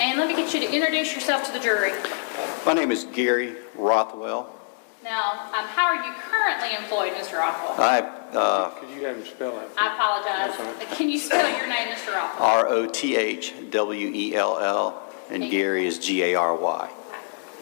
And let me get you to introduce yourself to the jury. My name is Gary Rothwell. Now, um, how are you currently employed, Mr. Rothwell? I, uh, Could you have him spell that? I apologize. Can you spell your name, Mr. Rothwell? R-O-T-H-W-E-L-L, E and Gary is G-A-R-Y.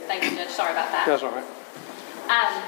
Thank you, Judge. Sorry about that. That's all right. Um,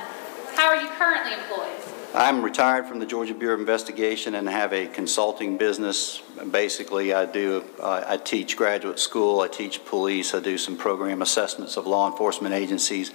how are you currently employed? I'm retired from the Georgia Bureau of Investigation and have a consulting business. Basically, I do, uh, I teach graduate school, I teach police, I do some program assessments of law enforcement agencies,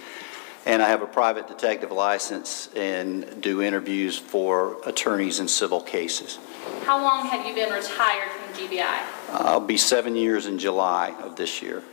and I have a private detective license and do interviews for attorneys in civil cases. How long have you been retired from GBI? I'll be seven years in July of this year.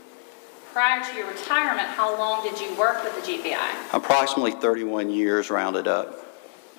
Prior to your retirement, how long did you work with the GBI? Approximately 31 years rounded up.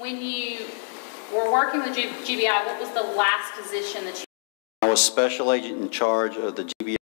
When you were working with G- GBI, what was the last position that you, I was special agent in charge of the GBI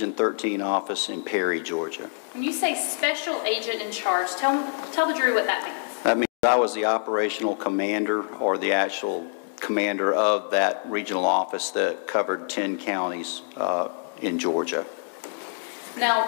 Region 13 office in Perry, Georgia. when you say special agent in charge, tell, tell the jury what that means. That means I was the operational commander or the actual commander of that regional office that covered 10 counties uh, in Georgia. Now,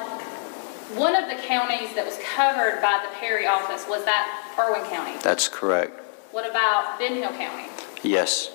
one of the counties that was covered by the Perry office was that Irwin County. That's correct. What about Ben Hill County? Yes,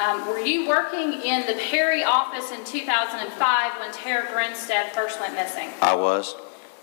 Um, were you working in the Perry office in 2005 when Tara Grinstead first went missing? I was.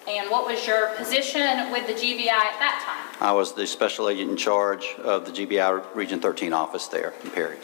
And what was your position with the GBI at that time? I was the special agent in charge of the GBI Region 13 office there in Perry.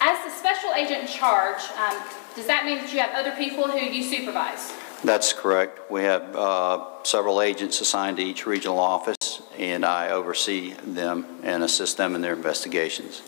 As the special agent in charge, um, does that mean that you have other people who you supervise? That's correct. We have uh, several agents assigned to each regional office, and I oversee them and assist them in their investigations.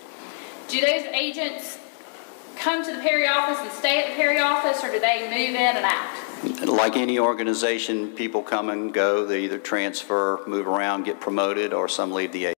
Do those agents come to the Perry office and stay at the Perry office, or do they move in and out? Like any organization, people come and go. They either transfer, move around, get promoted, or some leave the agency.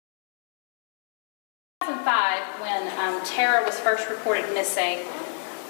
2005, when um, Tara was first reported missing,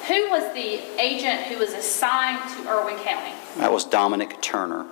who was the agent who was assigned to Irwin County? That was Dominic Turner.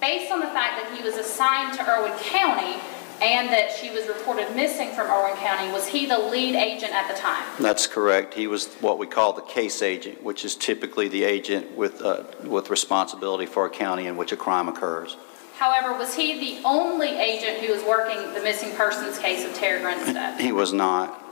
Based on the fact that he was assigned to Irwin County and that she was reported missing from Irwin County, was he the lead agent at the time? That's correct. He was what we call the case agent, which is typically the agent with, uh, with responsibility for a county in which a crime occurs. However, was he the only agent who was working the missing persons case of Tara Grinstead? He was not.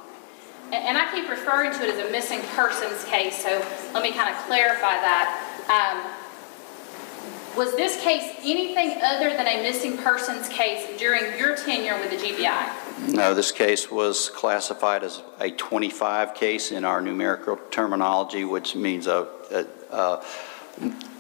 And and I keep referring to it as a missing persons case, so let me kind of clarify that. Um, Was this case anything other than a missing persons case during your tenure with the GBI? No, this case was classified as a 25 case in our numerical terminology, which means a, a, a-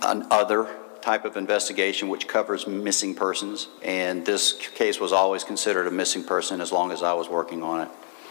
an other type of investigation which covers missing persons. And this case was always considered a missing person as long as I was working on it.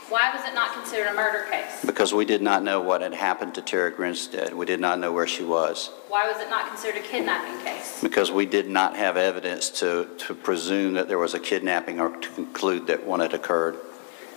Why was it not considered a murder case? Because we did not know what had happened to Tara Grinstead. We did not know where she was. Why was it not considered a kidnapping case? Because we did not have evidence to, to presume that there was a kidnapping or to conclude that one had occurred.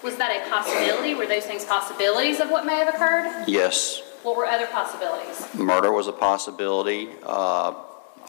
Was that a possibility? Were those things possibilities of what may have occurred? Yes, What were other possibilities? murder was a possibility. Uh,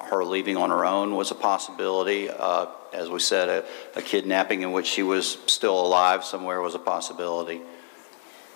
her leaving on her own was a possibility. Uh, as we said, a, a kidnapping in which she was still alive somewhere was a possibility.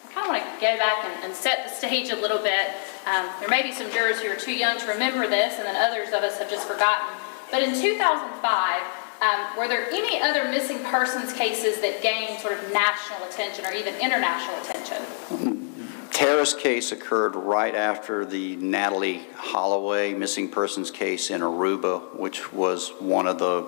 I kind of want to go back and, and set the stage a little bit. Um, there may be some jurors who are too young to remember this, and then others of us have just forgotten. But in 2005, um, were there any other missing persons cases that gained sort of national attention or even international attention? Tara's case occurred right after the Natalee Holloway missing persons case in Aruba, which was one of the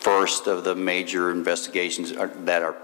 first of the major investigations are- that are,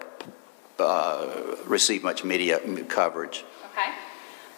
uh, received much media coverage. Okay.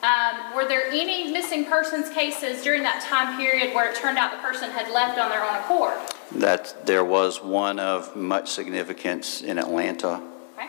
Um, were there any missing persons cases during that time period where it turned out the person had left on their own accord? That there was one of much significance in Atlanta. Okay.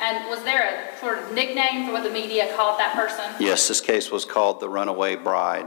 And was there a sort of nickname for what the media called that person? Yes, this case was called the Runaway Bride.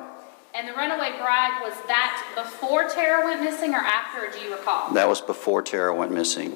And the runaway bride, was that before Tara went missing or after, do you recall? That was before Tara went missing.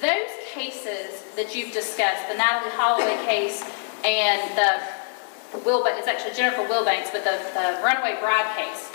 Those cases that you've discussed, the Natalee Holloway case and the Wilbanks, it's actually Jennifer Wilbanks, but the, the runaway bride case,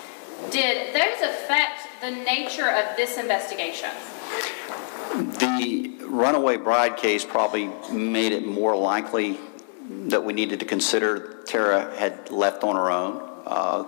did those affect the nature of this investigation? The Runaway Bride case probably made it more likely that we needed to consider Tara had left on her own. Uh,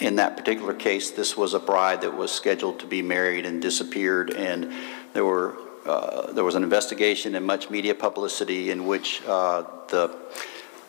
In that particular case, this was a bride that was scheduled to be married and disappeared, and there were, uh, there was an investigation and much media publicity in which uh, the,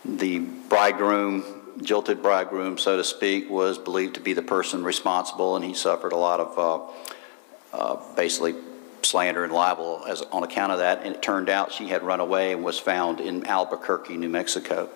the bridegroom, jilted bridegroom, so to speak, was believed to be the person responsible, and he suffered a lot of uh, uh, basically slander and libel as, on account of that, and it turned out she had run away and was found in Albuquerque, New Mexico.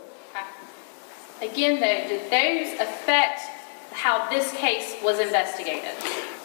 Again, though, did those affect how this case was investigated?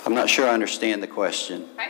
I'm not sure I understand the question. Okay?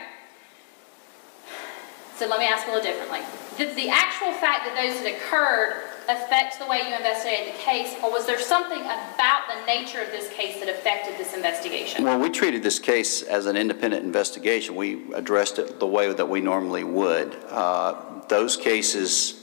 So let me ask a little differently. Did the actual fact that those had occurred affect the way you investigated the case, or was there something about the nature of this case that affected this investigation? Well, we treated this case as an independent investigation. We addressed it the way that we normally would. Uh, Those cases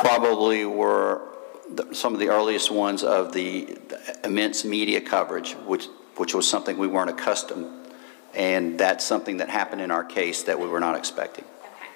probably were the- some of the earliest ones of the immense media coverage, which, which was something we weren't accustomed. And that's something that happened in our case that we were not expecting. Okay.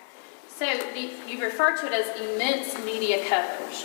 So the, you refer to it as immense media coverage.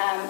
Um,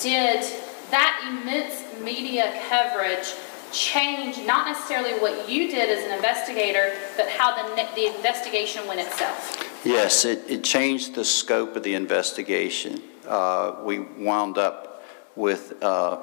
did that immense media coverage change not necessarily what you did as an investigator, but how the, the investigation went itself? Yes, it, it changed the scope of the investigation. Uh, We wound up with uh,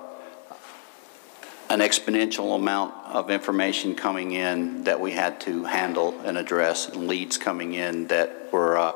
an exponential amount of information coming in that we had to handle and address, and leads coming in that were, uh,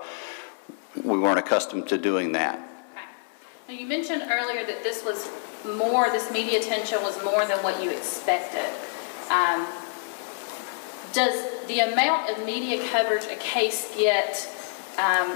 we weren't accustomed to doing that. Okay. Now, you mentioned earlier that this was more, this media attention was more than what you expected. Um, Does the amount of media coverage a case get um,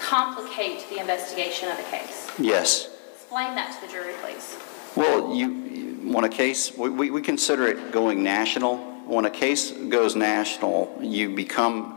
complicate the investigation of the case? Yes. Explain that to the jury, please. Well, you, when a case, we- we, we consider it going national. When a case goes national, you become,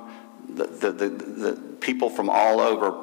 the, the, the, the people from all over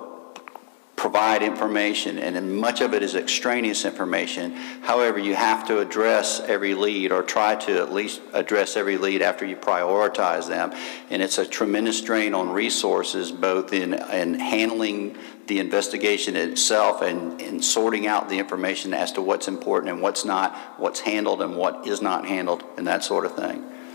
provide information, and much of it is extraneous information. However, you have to address every lead, or try to at least address every lead after you prioritize them. And it's a tremendous strain on resources, both in, in handling the investigation itself and, and sorting out the information as to what's important and what's not, what's handled and what is not handled, and that sort of thing.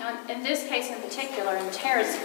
Now, in- in this case in particular, in Tara's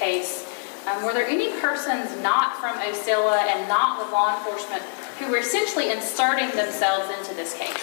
case, um, were there any persons not from Ocilla and not with law enforcement who were essentially inserting themselves into this case?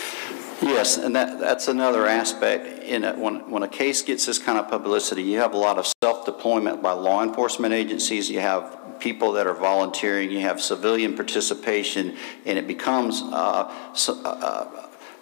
Yes, and that, that's another aspect in it. When, when a case gets this kind of publicity, you have a lot of self-deployment by law enforcement agencies, you have people that are volunteering, you have civilian participation, and it becomes, uh, uh, uh,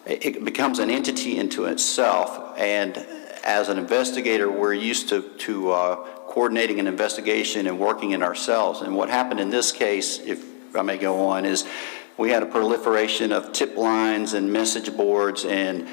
it becomes an entity into itself. And as an investigator, we're used to, to uh, coordinating an investigation and working in ourselves. And what happened in this case, if I may go on, is we had a proliferation of tip lines and message boards and,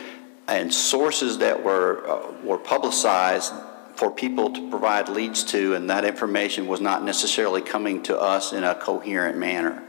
and sources that were, uh, were publicized for people to provide leads to, and that information was not necessarily coming to us in a coherent manner.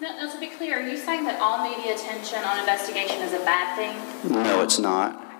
Now, now, to be clear, are you saying that all media attention on investigation is a bad thing? No, it's not.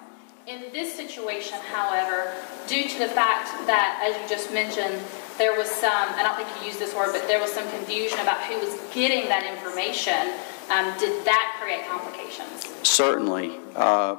In this situation, however, due to the fact that, as you just mentioned, there was some, I don't think you used this word, but there was some confusion about who was getting that information, um, did that create complications? Certainly, uh,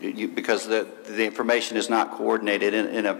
you- because the, the information is not coordinated in, in a,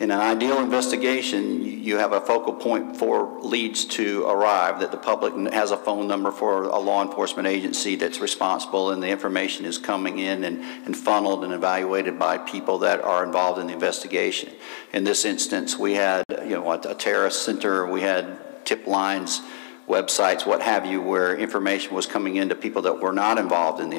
in an ideal investigation, you have a focal point for leads to arrive, that the public has a phone number for a law enforcement agency that's responsible, and the information is coming in and and funneled and evaluated by people that are involved in the investigation. In this instance, we had, you know, a terrorist center, we had tip lines, websites, what have you, where information was coming in to people that were not involved in the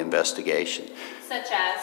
investigation. Such as,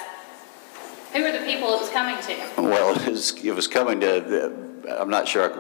who were the people it was coming to? Well, it was, it was coming to, I'm not sure,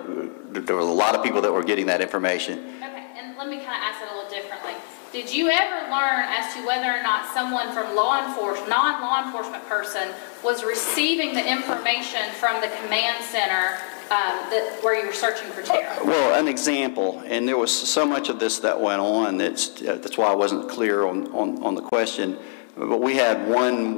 there were a lot of people that were getting that information. Okay, and let me kind of ask it a little differently. Did you ever learn as to whether or not someone from law enforcement, non-law enforcement person was receiving the information from the command center um, that, where you were searching for Tara? Well, an example, and there was so much of this that went on, that's, uh, that's why I wasn't clear on, on, on the question. But we had one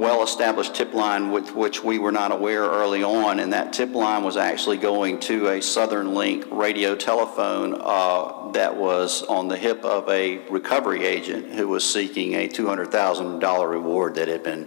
well-established tip line with which we were not aware early on, and that tip line was actually going to a Southern Linc radio telephone uh, that was on the hip of a recovery agent who was seeking a $200,000 reward that had been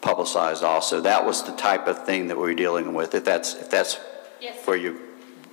publicized also. That was the type of thing that we were dealing with, if that's, if that's Yes. where you,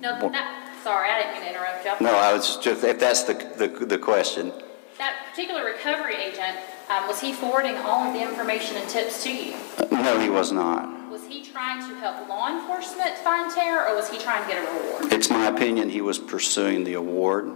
No, that, sorry, I didn't mean to interrupt you. no, I was just, if that's the, the, the question. That particular recovery agent, um, was he forwarding all of the information and tips to you? No, he was not. Was he trying to help law enforcement find Tara, or was he trying to get a reward? It's my opinion he was pursuing the award,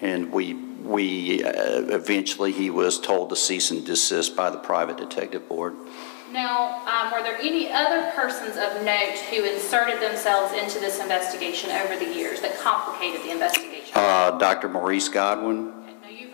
and we, we, uh, eventually, he was told to cease and desist by the private detective board. Now, um, were there any other persons of note who inserted themselves into this investigation over the years that complicated the investigation? Uh, Dr. Maurice Godwin,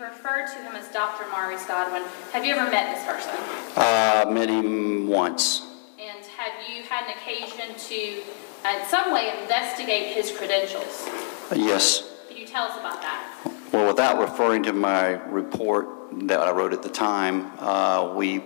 Okay, Now, you've referred to him as Dr. Maurice Godwin. Have you ever met this person? uh, met him once. And have you had an occasion to, uh, in some way, investigate his credentials? Yes. Can you tell us about that? Well, without referring to my report that I wrote at the time, uh, we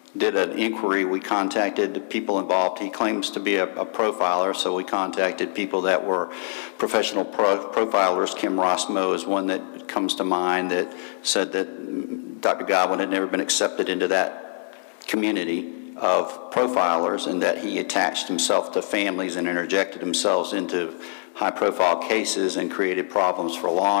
did an inquiry. We contacted people involved. He claims to be a a profiler, so we contacted people that were professional pro- profilers. Kim Rossmo is one that comes to mind that said that Dr. Godwin had never been accepted into that community of profilers and that he attached himself to families and interjected himself into high-profile cases and created problems for law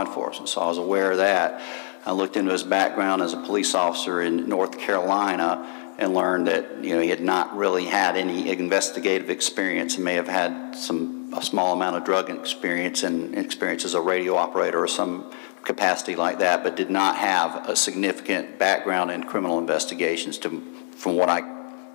enforcement. So I was aware of that. I looked into his background as a police officer in North Carolina and learned that, you know, he had not really had any investigative experience. He may have had some, a small amount of drug experience and experience as a radio operator or some capacity like that, but did not have a significant background in criminal investigations to, from what I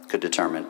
could determine.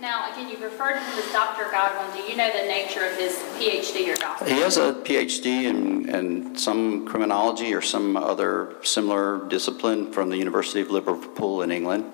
Now, again, you've referred to him as Dr. Godwin. Do you know the nature of his PhD or doctorate? He has a PhD in, in some criminology or some other similar discipline from the University of Liverpool in England.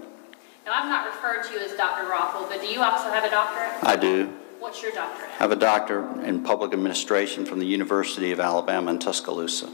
Now, I've not referred to you as Dr. Rothwell, but do you also have a doctorate? I do. What's your doctorate? I have a doctor in public administration from the University of Alabama in Tuscaloosa.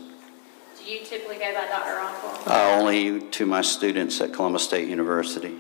You typically go by Dr. Rothwell? Uh, only to my students at Columbus State University.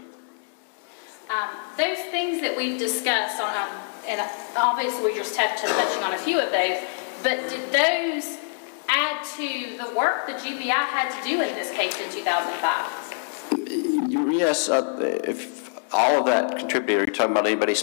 Um, those things that we've discussed on, um, and obviously we're just touch- touching on a few of those, but did those add to the work the GBI had to do in this case in 2005? Yes, uh, if all of that contributed, are you talking about anybody,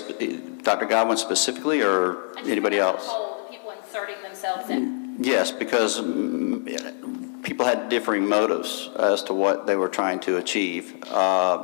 Dr. Godwin specifically or anybody think as a else? whole, the people inserting themselves in. Yes, because mm, people had differing motives as to what they were trying to achieve. Uh,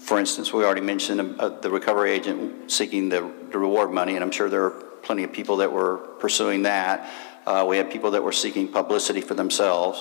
For instance, we already mentioned uh, the recovery agent seeking the the reward money, and I'm sure there are plenty of people that were pursuing that. Uh, We had people that were seeking publicity for themselves,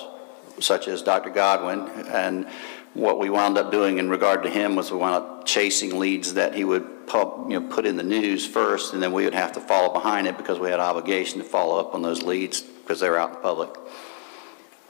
such as Dr. Godwin, and what we wound up doing in regard to him was we wound up chasing leads that he would pub, you know, put in the news first, and then we would have to follow behind it because we had obligation to follow up on those leads because they were out in public.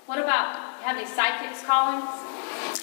What about, you have any psychics calling?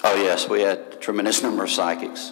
Oh, yes, we had a tremendous number of psychics.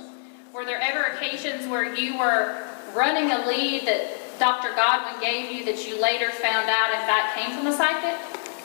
Were there ever occasions where you were running a lead that Dr. Godwin gave you that you later found out in fact came from a psychic?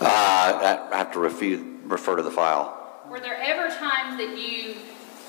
Uh, I have to refu refer to the file. Were there ever times that you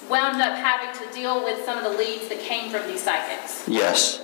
wound up having to deal with some of the leads that came from these psychics? Yes,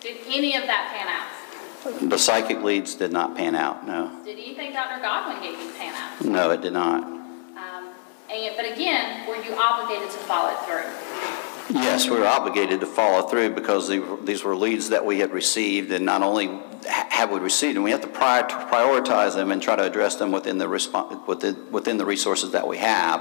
Did any of that pan out? The psychic leads did not pan out, no. Did anything Dr. Godwin gave you pan out? No, it did not. Um, and, but again, were you obligated to follow it through? Yes, we were obligated to follow through because they these were leads that we had received, and not only ha- have we received them, we have to prior- to prioritize them and try to address them within the within, within the resources that we have.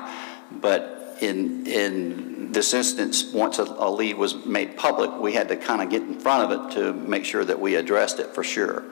But in, in this instance, once a, a lead was made public, we had to kind of get in front of it to make sure that we addressed it for sure.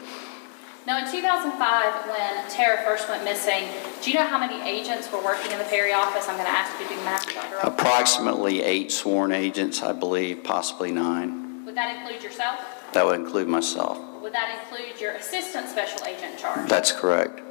Now, in 2005, when Tara first went missing, do you know how many agents were working in the Perry office? I'm going to ask you to do math, Approximately eight sworn agents, I believe, possibly nine. Would that include yourself? That would include myself. Would that include your assistant special agent in charge? That's correct.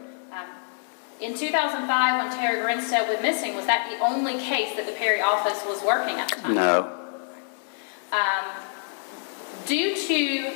In 2005, when Tara Grinstead went missing, was that the only case that the Perry office was working at the time? No. Um, Due to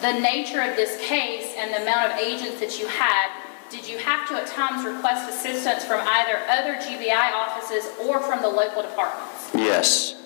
the nature of this case and the amount of agents that you had, did you have to at times request assistance from either other GBI offices or from the local departments? Yes,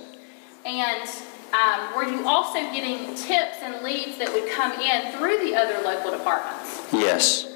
And um, were you also getting tips and leads that would come in through the other local departments? yes,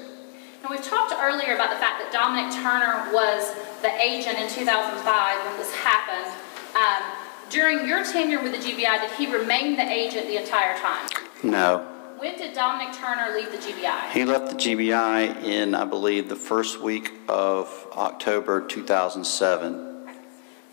And we've talked earlier about the fact that Dominic Turner was the agent in 2005 when this happened. Um, During your tenure with the GBI, did he remain the agent the entire time? no. When did Dominic Turner leave the GBI? He left the GBI in, I believe, the first week of October 2007.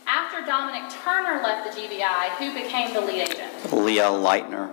After Dominic Turner left the GBI, who became the lead agent? Leah Leitner,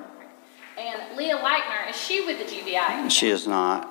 And Leah Leitner, is she with the GBI? she is not.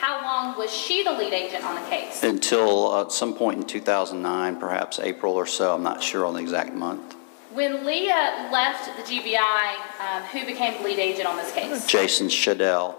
How long was she the lead agent on the case? Until uh, some point in 2009, perhaps April or so, I'm not sure on the exact month. When Leah left the GBI, um, who became the lead agent on this case? Jason Shadell,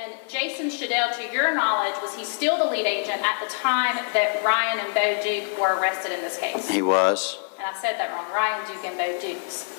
And Jason Shadell, to your knowledge, was he still the lead agent at the time that Ryan and Bo Duke were arrested in this case? he was, And I said that wrong, Ryan Duke and Bo Dukes.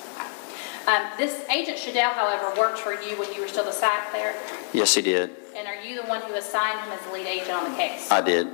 Um, This agent Shadell, however, worked for you when you were still the SAC there? yes, he did. And are you the one who assigned him as the lead agent on the case? I did.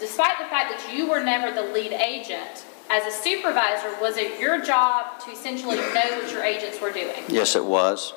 Despite the fact that you were never the lead agent, as a supervisor, was it your job to essentially know what your agents were doing? Yes, it was.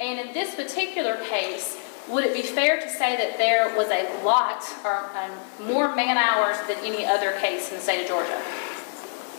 And in this particular case, would it be fair to say that there was a lot or um, more man hours than any other case in the state of Georgia?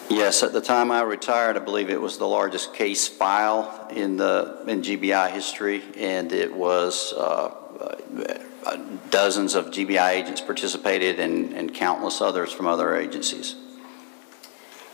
Yes, at the time I retired, I believe it was the largest case file in the, in GBI history, and it was, uh, uh, dozens of GBI agents participated and and countless others from other agencies.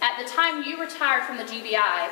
At the time you retired from the GBI,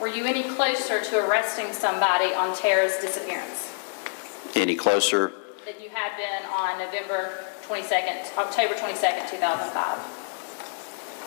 were you any closer to arresting somebody on Tara's disappearance Any closer? than you had been on November 22nd, October 22nd, 2005?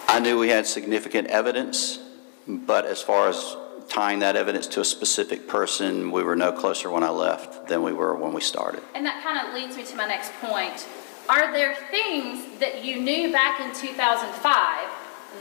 I knew we had significant evidence, but as far as tying that evidence to a specific person, we were no closer when I left than we were when we started. And that kind of leads me to my next point. Are there things that you knew back in 2005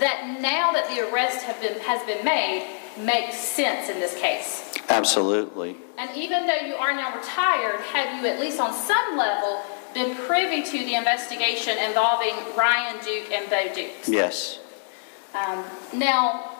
that now that the arrest have been, has been made, makes sense in this case? Absolutely. And even though you are now retired, have you at least on some level been privy to the investigation involving Ryan Duke and Bo Dukes? Yes. Um, Now,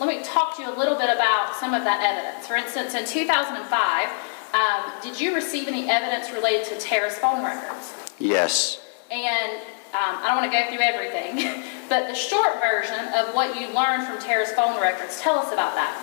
let me talk to you a little bit about some of that evidence. For instance, in 2005, um, did you receive any evidence related to Tara's phone records? Yes. And um, I don't want to go through everything, but the short version of what you learned from Tara's phone records, tell us about that.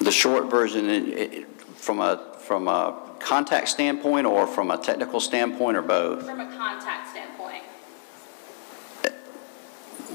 The short version, it- it- from a, from a contact standpoint or from a technical standpoint or both? From a contact standpoint.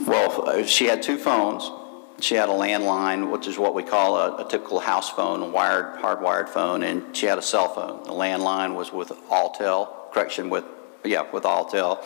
Well, she had two phones. She had a landline, which is what we call a, a typical house phone, a wired, hardwired phone, and she had a cell phone. The landline was with Alltel, correction, with, yeah, with Alltel.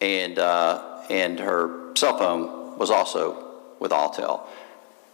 And, uh, and her cell phone was also with Alltel.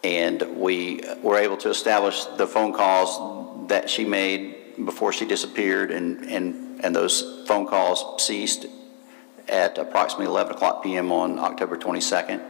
And we were able to establish the phone calls that she made before she disappeared, and, and, and those phone calls ceased at approximately 11 o'clock PM on October 22nd.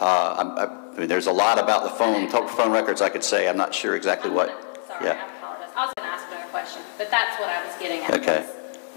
Uh, I'm- I I mean, there's a lot about the phone, phone records I could say. I'm not sure exactly I'm what. gonna- Sorry, yeah. I apologize. I was going to ask another question, but that's what I was getting at. Okay.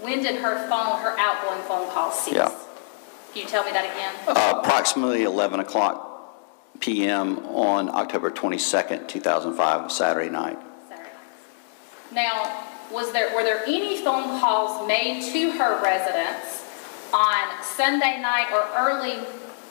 When did her phone, her outgoing phone calls cease? Yeah. Can you tell me that again? Uh, Approximately 11 o'clock PM on October 22nd, 2005, Saturday night. Saturday. Now, was there, were there any phone calls made to her residence on Sunday night or early,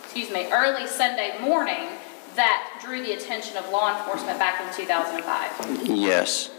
excuse me, early Sunday morning that drew the attention of law enforcement back in 2005? Yes.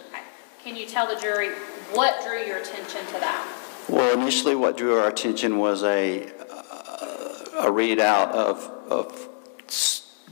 Can you tell the jury what drew your attention to that? Well, initially, what drew our attention was a, uh, a readout of, of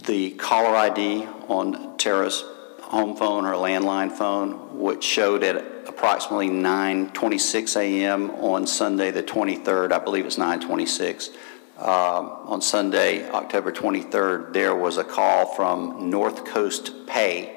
the caller ID on Tara's home phone, her landline phone, which showed at approximately 9:26 a.m. on Sunday, the 23rd, I believe it's 9:26. Um, On Sunday, October 23rd, there was a call from North Coast Pay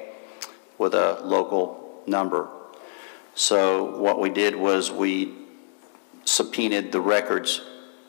with a local number. So what we did was we subpoenaed the records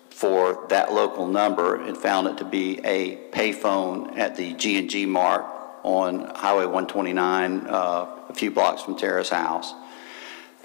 for that local number and found it to be a payphone at the G and G Mart on Highway 129, uh, a few blocks from Tara's house.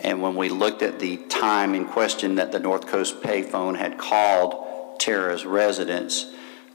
And when we looked at the time in question that the North Coast payphone had called Tara's residence,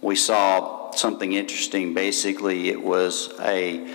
we saw something interesting. Basically, it was a,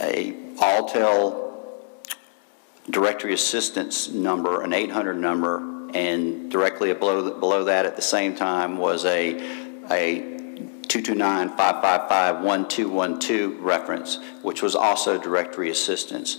a Alltel directory assistance number, an 800 number, and directly below, below that at the same time was a, a 229-555-1212 reference, which was also directory assistance,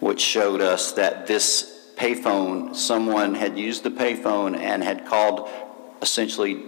which showed us that this payphone, someone had used the payphone and had called essentially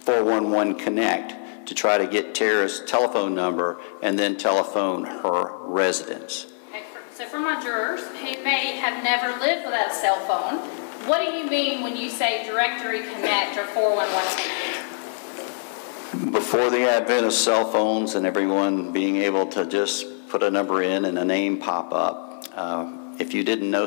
411 Connect to try to get Tara's telephone number and then telephone her residence. Okay, So for my jurors who may have never lived without a cell phone, what do you mean when you say directory connect or 411? Before the advent of cell phones and everyone being able to just put a number in and a name pop up, uh, if you didn't know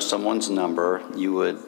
someone's number, you would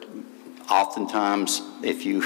oftentimes, if you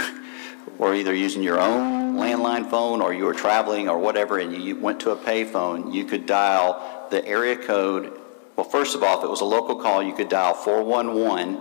were either using your own landline phone or you were traveling or whatever and you went to a payphone, you could dial the area code. Well, first of all, if it was a local call, you could dial 411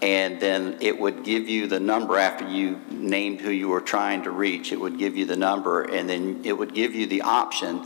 and then it would give you the number after you named who you were trying to reach. It would give you the number, and then it would give you the option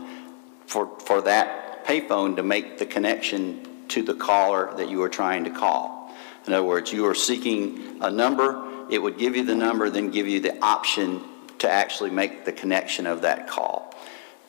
for, for that payphone to make the connection to the caller that you were trying to call. In other words, you are seeking a number, it would give you the number, then give you the option to actually make the connection of that call.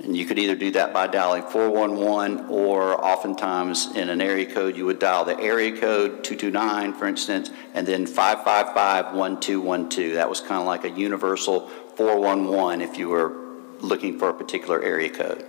And you could either do that by dialing 411, or oftentimes in an area code, you would dial the area code 229, for instance, and then 555-1212. That was kind of like a universal 411 if you were looking for a particular area code.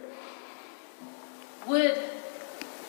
Would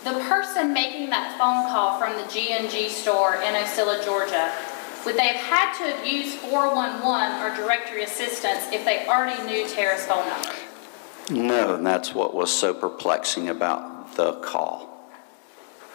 the person making that phone call from the G&G store in Ocilla, Georgia, would they have had to have used 411 or directory assistance if they already knew Tara's phone number? No, and that's what was so perplexing about the call.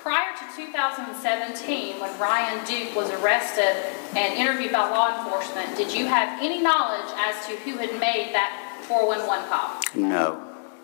Prior to 2017, when Ryan Duke was arrested and interviewed by law enforcement, did you have any knowledge as to who had made that 411 call? No,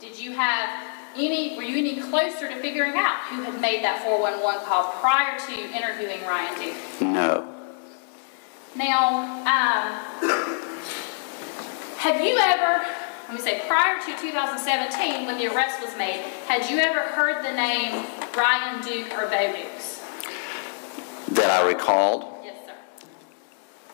Did you have any, were you any closer to figuring out who had made that 411 call prior to interviewing Ryan Duke? no, Now, um, have you ever, let me say, prior to 2017, when the arrest was made, had you ever heard the name Ryan Duke or Bo Dukes? that I recalled, Yes, sir.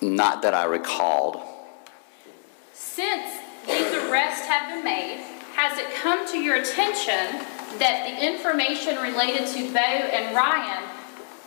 not that I recalled. Since these arrests have been made, has it come to your attention that the information related to Bo and Ryan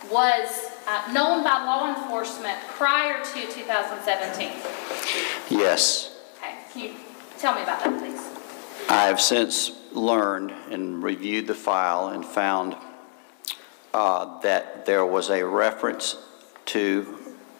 was uh, known by law enforcement prior to 2017? Yes, Okay, can you tell me about that, please? I have since learned and reviewed the file and found uh, that there was a reference to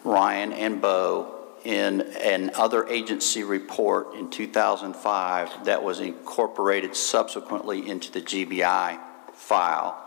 Ryan and Bo in an other agency report in 2005 that was incorporated subsequently into the GBI file,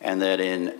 and that in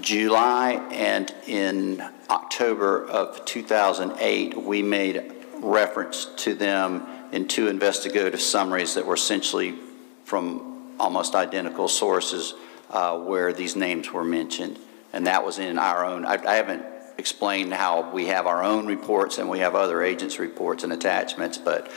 July and in October of 2008, we made reference to them in two investigative summaries that were essentially from almost identical sources uh, where these names were mentioned. And that was in our own, I I haven't explained how we have our own reports and we have other agents' reports and attachments, but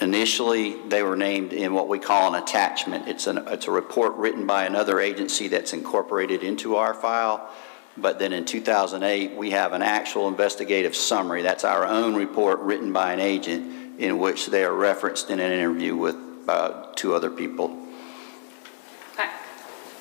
initially, they were named in what we call an attachment. It's an, it's a report written by another agency that's incorporated into our file. But then in 2008, we have an actual investigative summary. That's our own report written by an agent in which they are referenced in an interview with uh, two other people. Okay.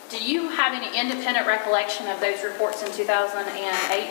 Do you have any independent recollection of those reports in 2008?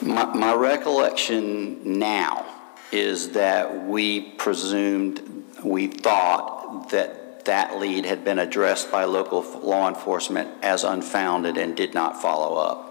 My, my recollection now is that we presumed, we thought that that lead had been addressed by local law enforcement as unfounded and did not follow up.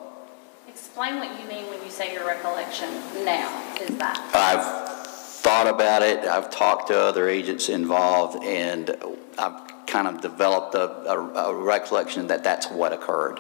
Explain what you mean when you say your recollection now, is that? I've thought about it, I've talked to other agents involved, and I've kind of developed a, a, a recollection that that's what occurred.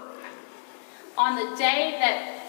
On the day that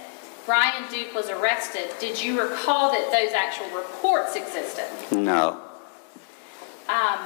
Ryan Duke was arrested, did you recall that those actual reports existed? No, Um,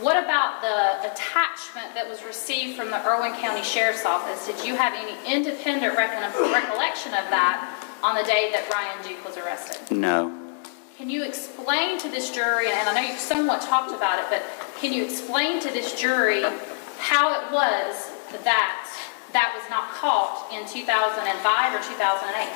What about the attachment that was received from the Irwin County Sheriff's Office? Did you have any independent recollection of that on the day that Ryan Duke was arrested? no, Can you explain to this jury, and I know you've somewhat talked about it, but can you explain to this jury how it was that that was not caught in 2005 or 2008?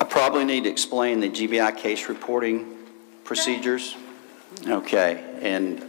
I probably need to explain the GBI case reporting procedures. Okay, and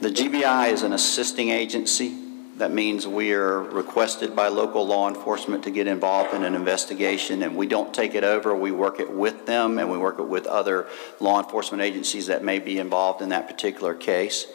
the GBI is an assisting agency. That means we are requested by local law enforcement to get involved in an investigation, and we don't take it over. We work it with them, and we work it with other law enforcement agencies that may be involved in that particular case.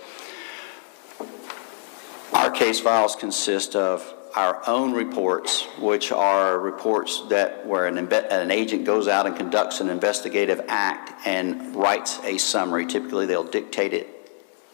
Our case files consist of our own reports, which are reports that where an, an agent goes out and conducts an investigative act and writes a summary. Typically, they'll dictate it.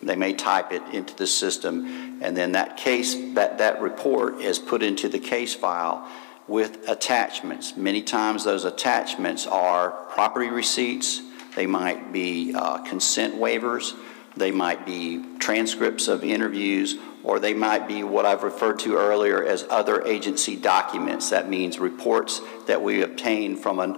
They may type it into the system, and then that case, that, that report is put into the case file with attachments. Many times, those attachments are property receipts. They might be uh, consent waivers. They might be transcripts of interviews, or they might be what I've referred to earlier as other agency documents. That means reports that we obtain from an,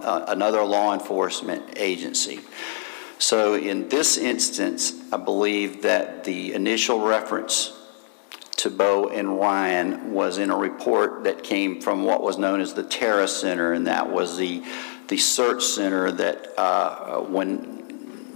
uh, another law enforcement agency. So in this instance, I believe that the initial reference to Bo and Ryan was in a report that came from what was known as the Tara Center, and that was the, the search center that uh, when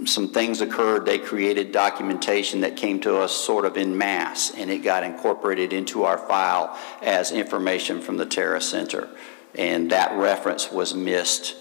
some things occurred, they created documentation that came to us sort of in mass, and it got incorporated into our file as information from the Tara Center. And that reference was missed,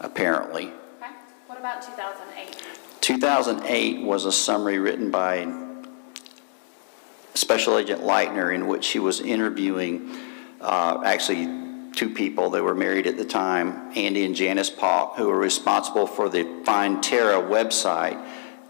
apparently. Okay. What about 2008? 2008 was a summary written by Special Agent Leitner in which he was interviewing uh, actually two people. They were married at the time, Andy and Janice Pauk, who were responsible for the Find Tara website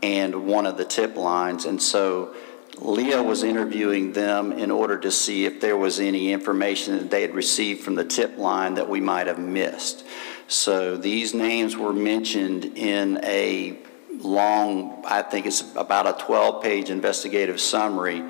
and one of the tip lines. And so Leah was interviewing them in order to see if there was any information that they had received from the tip line that we might have missed. So these names were mentioned in a long, I think it's about a 12 page investigative summary,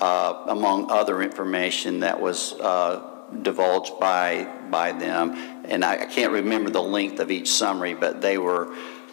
uh, among other information that was uh, divulged by, by them. And I, I can't remember the length of each summary, but they were,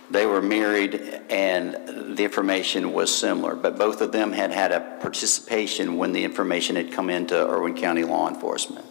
they were married and the information was similar. But both of them had had a participation when the information had come into Irwin County law enforcement.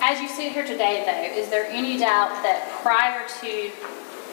As you sit here today, though, is there any doubt that prior to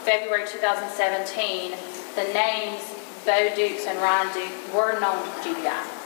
February 2017, the names Bo Dukes and Ryan Duke were known to GBI?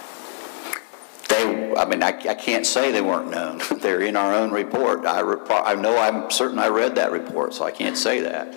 They, I mean, I, I can't say they weren't known. They're in our own report. I, I know I'm certain I read that report, so I can't say that.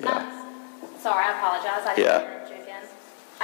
Yeah. Um, Sorry, I apologize. I didn't Yeah. interrupt you again.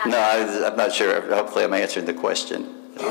Um, No, I, I'm not sure. Hopefully I'm answering the question.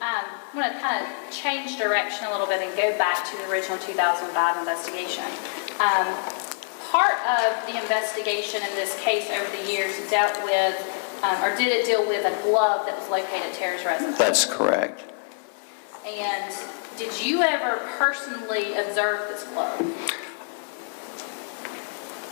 Um, I'm going to kind of change direction a little bit and go back to the original 2005 investigation. Um, Part of the investigation in this case over the years dealt with, um, or did it deal with a glove that was located at Tara's residence? That's correct. And did you ever personally observe this glove?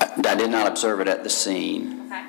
I did not observe it at the scene. Okay.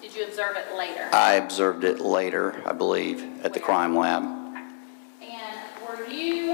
Did you observe it later? I observed it later, I believe, at the crime lab. And were you,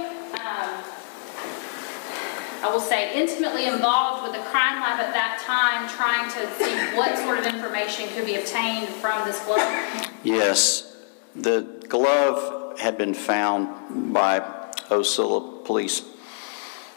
I will say, intimately involved with the crime lab at that time, trying to see what sort of information could be obtained from this glove? Yes, the glove had been found by Ocilla Police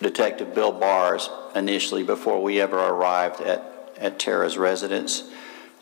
Detective Bill Bars initially before we ever arrived at, at Tara's residence.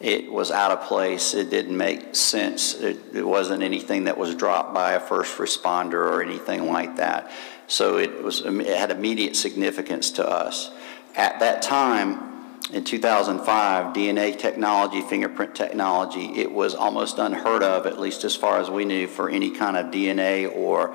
It was out of place. It didn't make sense. It, it wasn't anything that was dropped by a first responder or anything like that. So it was, it had immediate significance to us. At that time, in 2005, DNA technology, fingerprint technology, it was almost unheard of, at least as far as we knew, for any kind of DNA or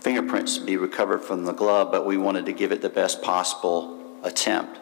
fingerprints to be recovered from the glove, but we wanted to give it the best possible attempt.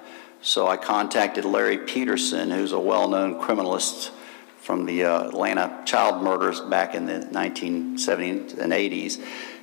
So I contacted Larry Peterson, who's a well-known criminalist from the uh, Atlanta child murders back in the 1970s and 80s,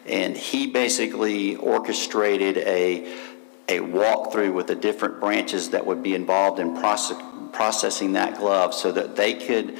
and he basically orchestrated a a walkthrough with the different branches that would be involved in process, processing that glove so that they could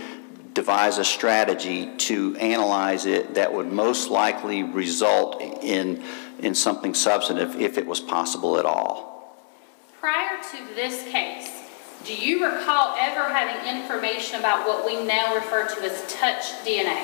devise a strategy to analyze it that would most likely result in, in something substantive if it was possible at all. Prior to this case, do you recall ever having information about what we now refer to as touch DNA?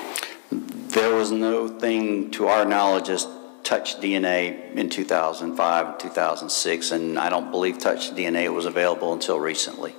There was no thing, to our knowledge, as touch DNA in 2005, 2006, and I don't believe touch DNA was available until recently.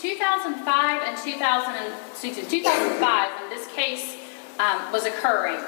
2005 and 2000, excuse me, 2005, when this case um, was occurring,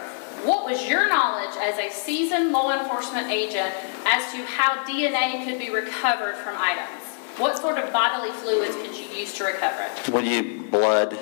what was your knowledge as a seasoned law enforcement agent as to how DNA could be recovered from items? What sort of bodily fluids could you use to recover it? Well, you, blood,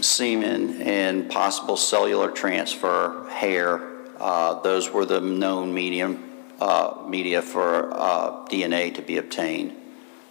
semen, and possible cellular transfer, hair, uh, those were the known medium, uh, media for uh, DNA to be obtained.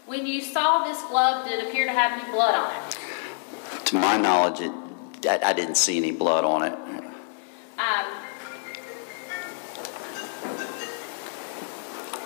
When you saw this glove, did it appear to have any blood on it? To my knowledge, it, I, I didn't see any blood on it. Um,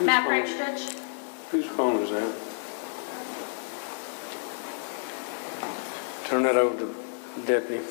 Matt Branch, Judge? Whose phone is that? Turn that over to deputy.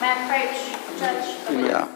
Matt Crouch, Judge? Yeah.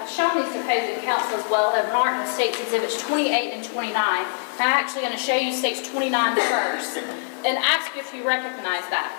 I've shown these supposed opposing counsel as well, have marked the states exhibits 28 and 29. I'm actually going to show you states 29 first and ask if you recognize that.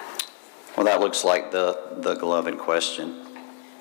Well, that looks like the, the glove in question.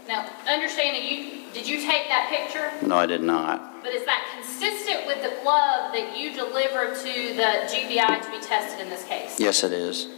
Now, understanding you, did you take that picture? No, I did not. But is that consistent with the glove that you delivered to the GBI to be tested in this case? Yes, it is.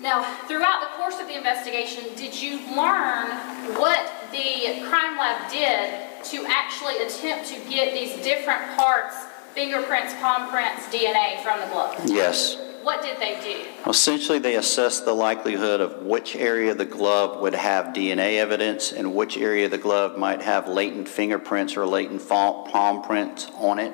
Now, throughout the course of the investigation, did you learn what the crime lab did to actually attempt to get these different parts, fingerprints, palm prints, DNA from the glove? Yes. What did they do? Essentially, they assessed the likelihood of which area of the glove would have DNA evidence and which area of the glove might have latent fingerprints or latent palm prints on it.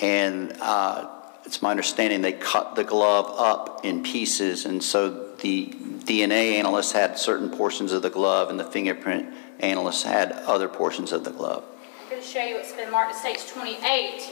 And uh, it's my understanding they cut the glove up in pieces, and so the DNA analysts had certain portions of the glove, and the fingerprint analysts had other portions of the glove. I'm going to show you what's been marked as states 28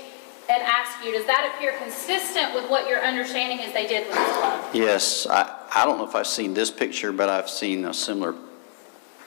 and ask you, does that appear consistent with what your understanding is they did with this glove? Yes, I, I don't know if I've seen this picture, but I've seen a similar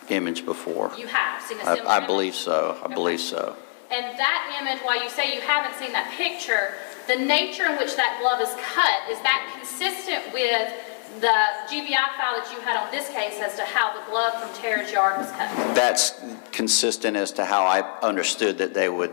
image before. You have seen a I, similar I image? believe so, I believe so. And that image, while you say you haven't seen that picture, the nature in which that glove is cut, is that consistent with the GBI file that you had on this case as to how the glove from Tara's yard was cut? That's consistent as to how I understood that they would,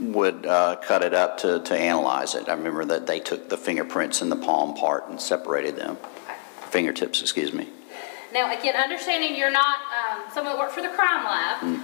would uh, cut it up to, to analyze it. I remember that they took the fingerprints and the palm part and separated them, fingertips, excuse me. Now, again, understanding you're not um, someone that worked for the crime lab, um,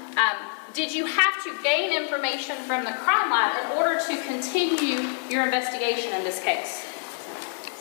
did you have to gain information from the crime lab in order to continue your investigation in this case?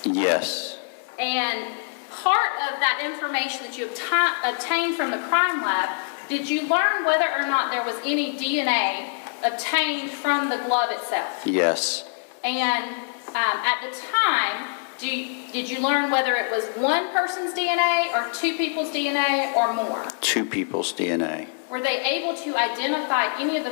Yes, And part of that information that you obtained from the crime lab, did you learn whether or not there was any DNA obtained from the glove itself? yes, And um, at the time, do you, did you learn whether it was one person's DNA or two people's DNA or more? two people's DNA. Were they able to identify any of the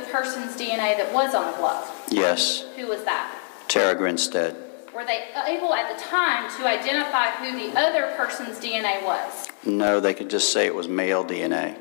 person's DNA that was on the glove? Yes, Who was that? Tara Grinstead. Were they able at the time to identify who the other person's DNA was? No, they could just say it was male DNA.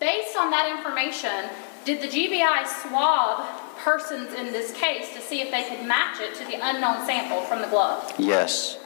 Based on that information, did the GBI swab persons in this case to see if they could match it to the unknown sample from the glove? Yes,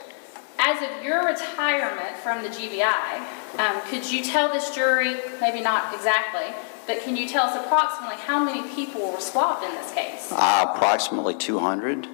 As of your retirement from the GBI, um, could you tell this jury, maybe not exactly, but can you tell us approximately how many people were swabbed in this case? Uh, approximately 200,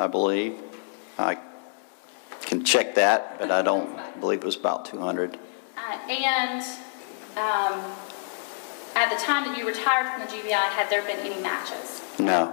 I believe. I can check that, but I don't believe it was about 200. Uh, and um, at the time that you retired from the GBI, had there been any matches? No.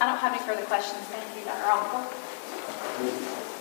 I don't have any further questions. Thank you, Dr. Oliver.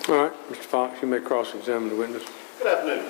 All right, Mr. Fox, you may cross-examine the witness. Good afternoon.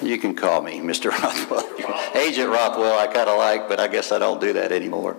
You can call me Mr. Rothwell. Agent Rothwell I kind of like, but I guess I don't do that anymore.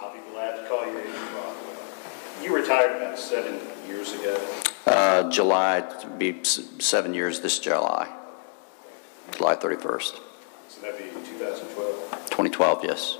I'll be glad to call you Agent Rothwell. You retired about seven years ago. Uh, July, to be s- seven years this July, July 31st, So that'd be 2012. 2012, yes.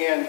And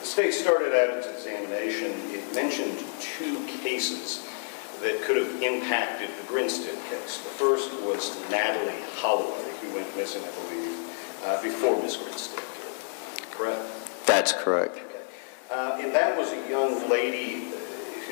the state started out its examination, it mentioned two cases that could have impacted the Grinstead case. The first was Natalee Holloway, who went missing, I believe, uh, before Ms. Grinstead did. Correct? That's correct. Uh, And that was a young lady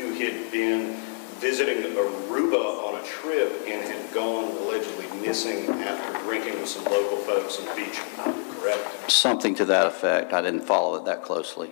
who had been visiting Aruba on a trip and had gone allegedly missing after drinking with some local folks on the beach, correct? Something to that effect. I didn't follow it that closely.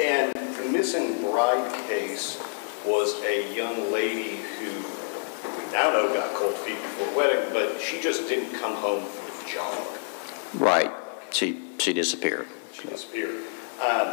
And the missing bride case was a young lady who we now know got cold feet before wedding, but she just didn't come home from the jog. Right. She, she disappeared. She disappeared. Um,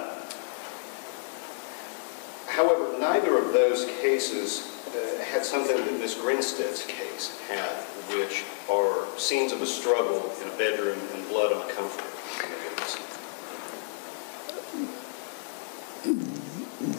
However, neither of those cases uh, had something that Ms. Grinstead's case had, which are scenes of a struggle in a bedroom and blood on a.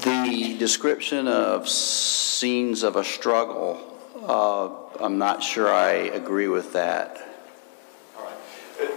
The description of scenes of a struggle, uh, I'm not sure I agree with that.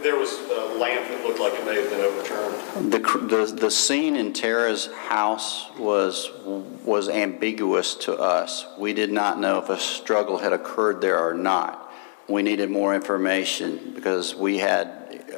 There was a lamp that looked like it may have been overturned. The, the, the scene in Tara's house was, was ambiguous to us. We did not know if a struggle had occurred there or not. We needed more information because we had,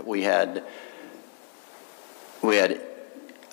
we had, we had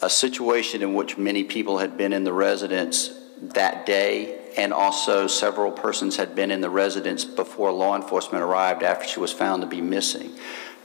a situation in which many people had been in the residence that day, and also several persons had been in the residence before law enforcement arrived after she was found to be missing.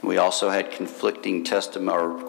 We also had conflicting testimony, or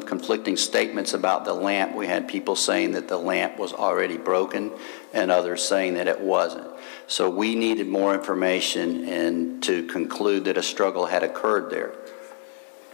conflicting statements about the lamp. We had people saying that the lamp was already broken, and others saying that it wasn't. So we needed more information and to conclude that a struggle had occurred there.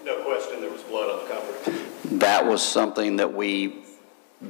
No question, there was blood on the comforter. That was something that we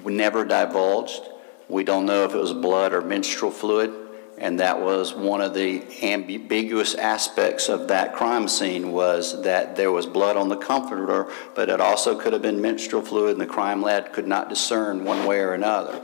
never divulged. We don't know if it was blood or menstrual fluid, and that was one of the ambiguous aspects of that crime scene was that there was blood on the comforter, but it also could have been menstrual fluid, and the crime lab could not discern one way or another.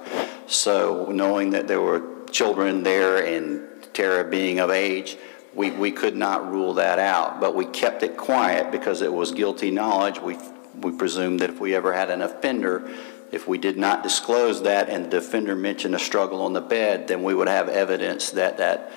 So knowing that there were children there and Tara being of age, we, we could not rule that out, but we kept it quiet because it was guilty knowledge. We, we presumed that if we ever had an offender, if we did not disclose that and the offender mentioned a struggle on the bed, then we would have evidence that that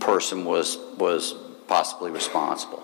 person was, was possibly responsible.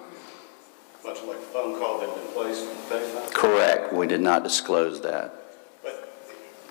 Much like a phone call that had been placed on the payphone. Correct, we did not disclose that. But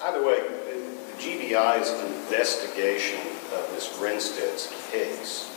either way, the GBI's investigation of Ms. Grinstead's case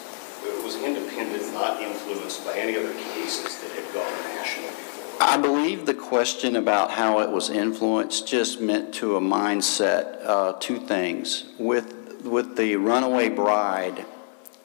it was independent, not influenced by any other cases that had gone national before. I believe the question about how it was influenced just meant to a mindset, uh, two things. With, with the runaway bride,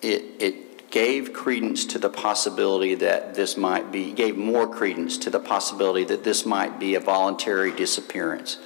it, it gave credence to the possibility that this might be, gave more credence to the possibility that this might be a voluntary disappearance.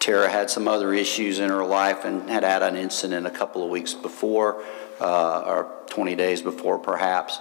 Tara had some other issues in her life and had had an incident a couple of weeks before, uh, or 20 days before perhaps,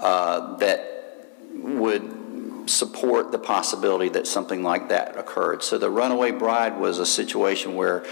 uh, that would support the possibility that something like that occurred. So the runaway bride was a situation where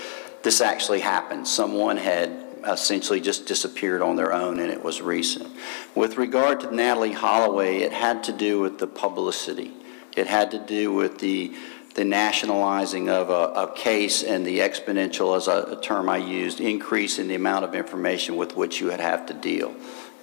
this actually happened. Someone had essentially just disappeared on their own and it was recent. With regard to Natalee Holloway, it had to do with the publicity. It had to do with the the nationalizing of a, a, case and the exponential, as a, a, term I used, increase in the amount of information with which you would have to deal.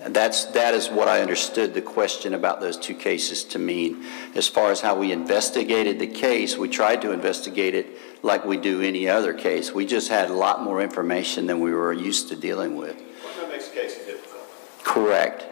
That's, that is what I understood the question about those two cases to mean. As far as how we investigated the case, we tried to investigate it like we do any other case. We just had a lot more information than we were used to dealing with. Well, that makes the case difficult. Correct.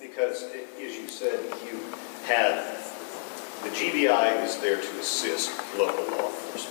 Because, as you said, you had the GBI is there to assist local law enforcement,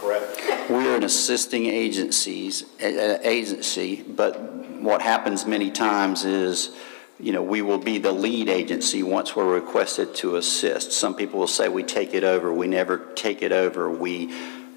correct? We're an assisting agencies, uh, agency, but what happens many times is, you know, we will be the lead agency once we're requested to assist. Some people will say we take it over. We never take it over. We,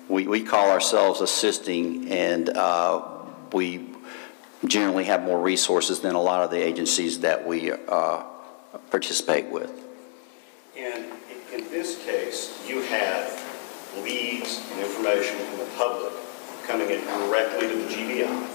we, we call ourselves assisting, and uh, we generally have more resources than a lot of the agencies that we uh, participate with. And in this case, you and information from the public coming in directly to the GBI,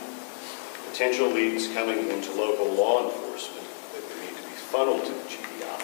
potential leads coming into local law enforcement that would need to be funneled to the GBI,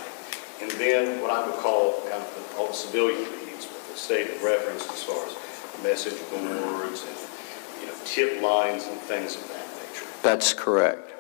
and then what I would call kind of all the civilian leads with the state of reference as far as message boards and you know, tip lines and things of that nature. That's correct.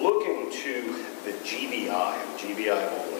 Looking to the GBI, GBI only,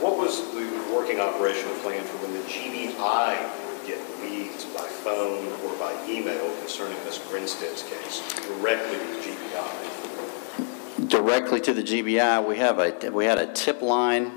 what was the working operational plan for when the GBI would get leads by phone or by email concerning Ms. Grinstead's case directly to the GBI? Directly to the GBI, we have a, we had a tip line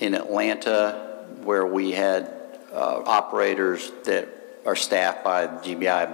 in Atlanta where we had uh, operators that are staffed by the GBI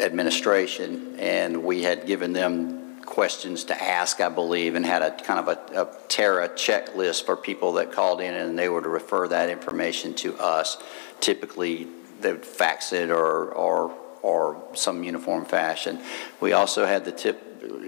administration, and we had given them questions to ask, I believe, and had a kind of a, a Tara checklist for people that called in, and they were to refer that information to us. Typically, they would fax it or, or, or some uniform fashion. We also had the tip,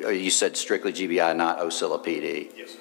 uh, you said strictly GBI, not Ocilla PD? Yes.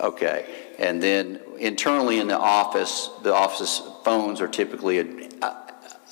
Okay. And then internally in the office, the office phones are typically uh,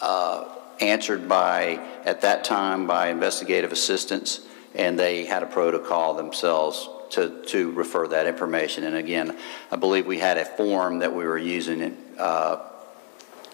uh, answered by, at that time, by investigative assistants, and they had a protocol themselves to, to refer that information. And again, I believe we had a form that we were using uh,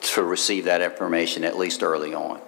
to receive that information, at least early on.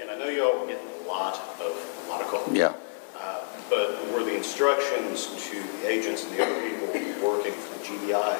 And I know you all get a lot of, a lot of calls. Yeah. Uh, But were the instructions to the agents and the other people working for the GBI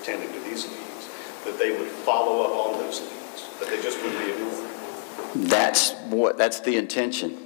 attending to these leads, that they would follow up on those leads, that they just wouldn't be ignored? That's what, that's the intention.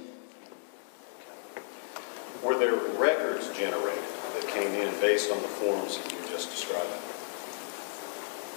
Were there records generated that came in based on the forms that you just described?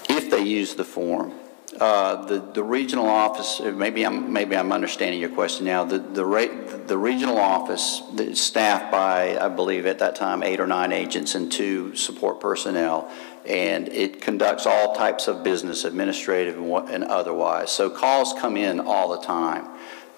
If they use the form. Uh, The, the regional office, uh, maybe I'm, maybe I'm understanding your question now, the, the rate, the regional office, staffed by, I believe at that time, eight or nine agents and two support personnel, and it conducts all types of business, administrative and and otherwise. So calls come in all the time.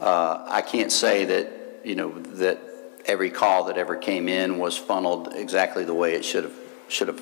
Uh, I can't say that, you know, that every call that ever came in was funneled exactly the way it should have, should have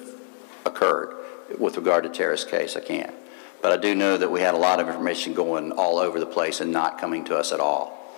occurred with regard to Tara's case, I can't. But I do know that we had a lot of information going all over the place and not coming to us at all.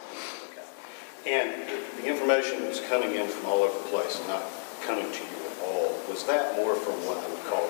And the- information that was coming in from all over the place and not coming to you at all, was that more from what I would call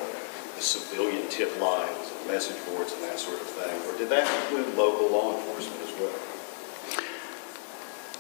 the civilian tip lines, and message boards and that sort of thing? Or did that include local law enforcement as well?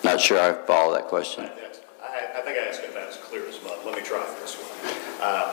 Not sure I follow that question. I, think I asked about as clear as mud. Let me try this one. Uh,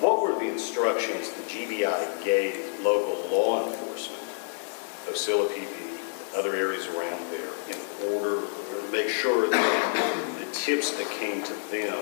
What were the instructions the GBI gave local law enforcement, Ocilla PD, other areas around there, in order to make sure that the tips that came to them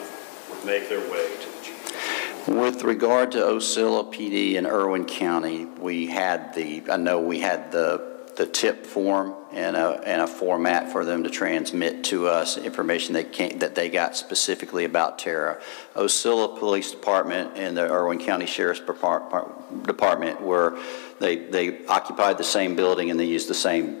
would make their way to the GBI? With regard to Ocilla PD in Irwin County, we had the, I know we had the, the tip form and a, and a format for them to transmit to us information they came, that they got specifically about Tara. Ocilla Police Department and the Irwin County Sheriff's Department were, they, they occupied the same building and they used the same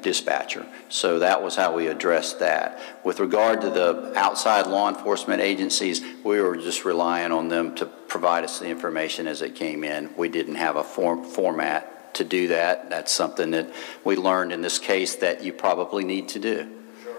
dispatcher. So that was how we addressed that. With regard to the outside law enforcement agencies, we were just relying on them to provide us the information as it came in. We didn't have a form, format to do that. That's something that we learned in this case that you probably need to do. Sure.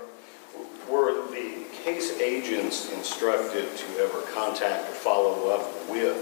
Were the case agents instructed to ever contact or follow up with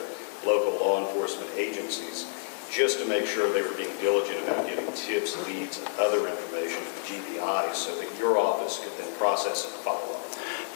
local law enforcement agencies just to make sure they were being diligent about getting tips, leads, and other information to the GBI so that your office could then process and follow up?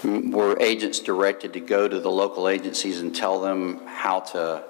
Mm, were agents directed to go to the local agencies and tell them how to,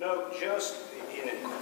No, just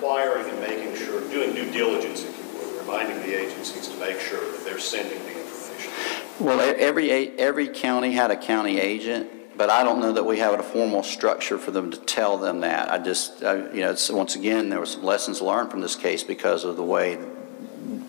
and making sure, doing due diligence, if you would, reminding the agencies to make sure that they're sending the information. well, every, every county had a county agent, but I don't know that we have a formal structure for them to tell them that. I just, I- you know, it's, once again, there were some lessons learned from this case because of the way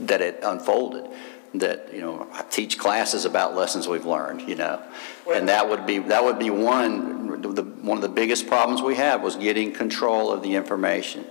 that it unfolded. That, you know, I teach classes about lessons we've learned, you know. And that would be, that would be one, the, one of the biggest problems we have was getting control of the information,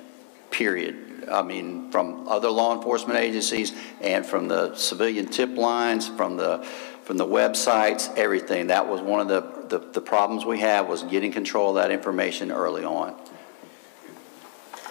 period. I mean, from other law enforcement agencies and from the civilian tip lines, from the, from the websites, everything. That was one of the, the, the problems we had was getting control of that information early on.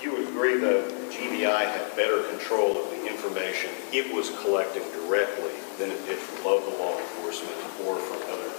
You would agree that the GBI had better control of the information it was collecting directly than it did from local law enforcement or from other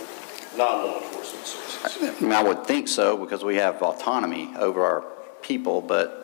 non-law enforcement sources? I mean, I would think so because we have autonomy over our people, but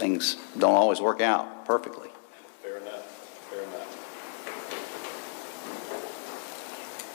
things don't always work out perfectly. Fair enough, fair enough.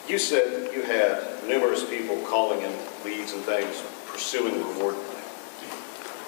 You said you had numerous people calling in leads and things pursuing the reward money.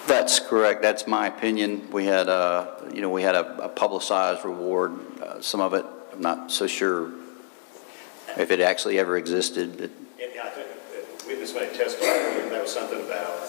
That's correct. That's my opinion. We had, uh, you know, we had a a publicized reward. Uh, Some of it, I'm not so sure if it actually ever existed. but And I think witness may testify that that was something about,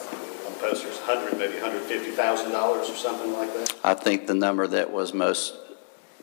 posters, 100, maybe $150,000 or something like that. I think the number that was most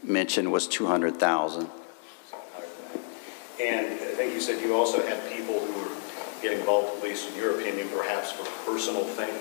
mentioned was 200,000. And I think you said you also had people who were getting involved, at least in your opinion, perhaps for personal things.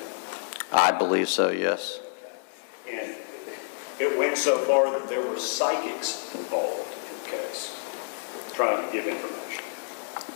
I believe so, yes. And it went so far that there were psychics involved in the case, trying to give information.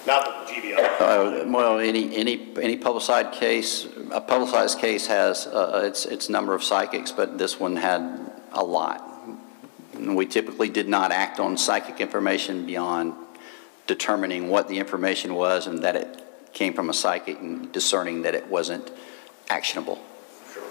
Not the GBI, Uh, Well, any, any, any publicized case, a publicized case has uh, its, its number of psychics, but this one had a lot. And We typically did not act on psychic information beyond determining what the information was and that it came from a psychic and discerning that it wasn't actionable. sure.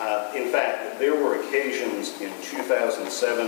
Uh, In fact, there were occasions in 2007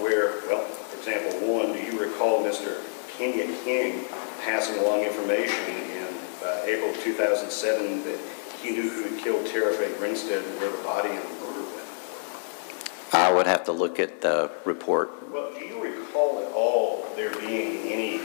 where, well, for example, one, do you recall Mr. Kenya King passing along information in uh, April of 2007 that he knew who had killed Tara Faye Grinstead and where the body and the murder went? I would have to look at the report. Well, do you recall at all there being any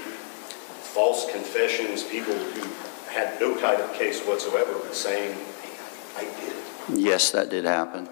false confessions, people who had no type of case whatsoever, but saying, "Hey, I did it? Yes, that did happen.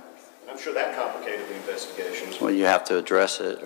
I'm sure that complicated the investigations. Well, you have to address it.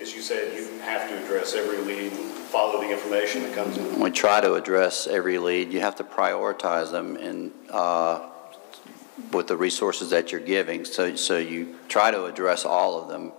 As you said, you have to address every lead, follow the information that comes in. We try to address every lead. You have to prioritize them in, uh, with the resources that you're giving. So, so you try to address all of them.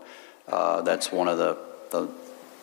Uh, That's one of the, the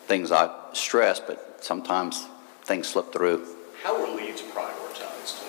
things I stress, but sometimes things slip through. How are leads prioritized?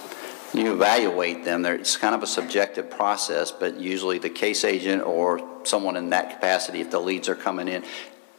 You evaluate them. There- It's kind of a subjective process, but usually the case agent or someone in that capacity, if the leads are coming in,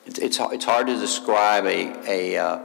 it's, it's it's hard to describe a, a, uh,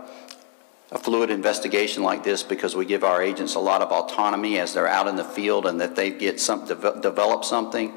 a fluid investigation like this because we give our agents a lot of autonomy as they're out in the field and that they get some, deve- develop something.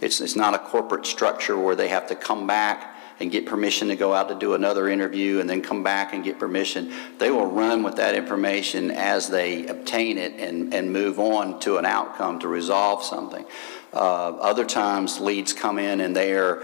It's, it's not a corporate structure where they have to come back and get permission to go out to do another interview and then come back and get permission. They will run with that information as they obtain it and, and move on to an outcome to resolve something. Uh, other times, leads come in and they are,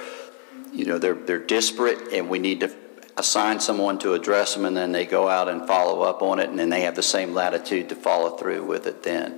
you know, they're, they're disparate and we need to assign someone to address them and then they go out and follow up on it and then they have the same latitude to follow through with it then.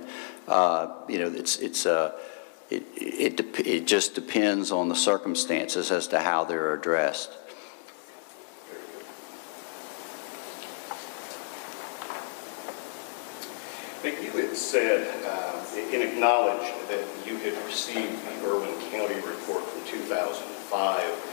Uh, you know, it's, it's, uh, it, it, it just depends on the circumstances as to how they're addressed. You had said, uh, and acknowledged that you had received the Irwin County report from 2005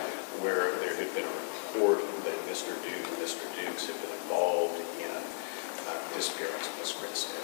where there had been a report that Mr. Duke, Mr. Dukes had been involved in uh, disappearance of Ms. Grinstead.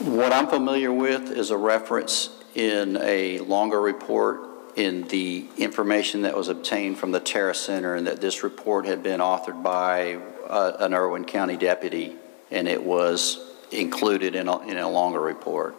What I'm familiar with is a reference in a longer report in the information that was obtained from the Tara Center and that this report had been authored by uh, an Irwin County deputy and it was included in a, in a longer report.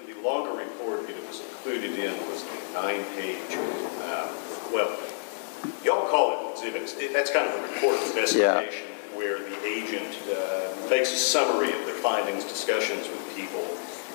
And the longer report that it was included in was the nine-page, uh, well, y'all call it exhibits. It- That's kind of a report of investigation where the agent uh, makes a summary of their findings, discussions with people,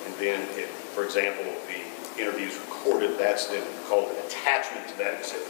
and then, if, for example, the interviews recorded, that's then called an attachment to that exhibit.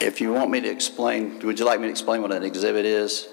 If you want me to explain, would you like me to explain what an exhibit is?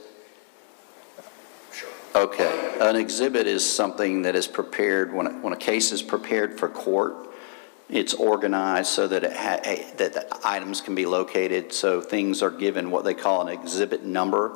Sure. Okay. An exhibit is something that is prepared, when, when a case is prepared for court, it's organized so that it ha, that the items can be located, so things are given what they call an exhibit number.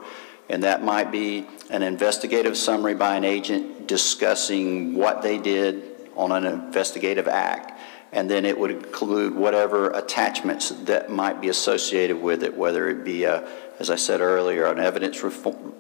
And that might be an investigative summary by an agent discussing what they did on an investigative act. And then it would include whatever attachments that might be associated with it, whether it be, a, as I said earlier, an evidence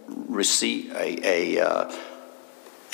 receipt, a, a, uh,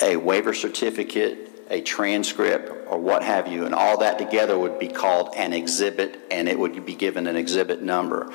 a waiver certificate, a transcript, or what have you, and all that together would be called an exhibit, and it would be given an exhibit number.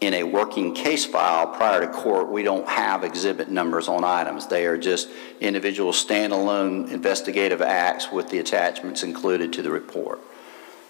In a working case file prior to court, we don't have exhibit numbers on items. They are just individual standalone investigative acts with the attachments included to the report.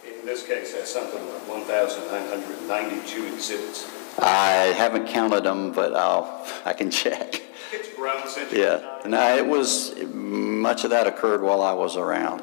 In this case, that's something like 1,992 exhibits. I haven't counted them, but I'll, I can check. It's since you Yeah, no, it was, much of that occurred while I was around.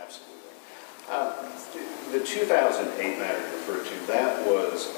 Absolutely. Uh, The 2008 matter referred to, that was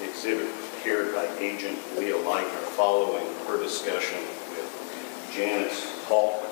an exhibit prepared by Agent Leah Leitner following her discussion with Janice Hall.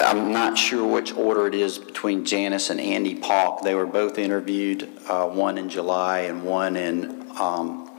I'm not sure which order it is between Janice and Andy Palk. They were both interviewed, uh, one in July and one in um,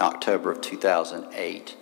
October of 2008.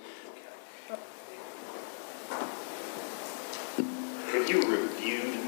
Have you reviewed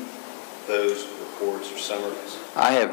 those reports or summaries? I have,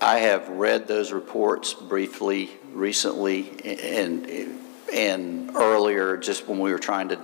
I have read those reports briefly recently and, and earlier, just when we were trying to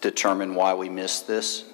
determine why we missed this.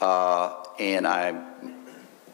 Uh, And I'm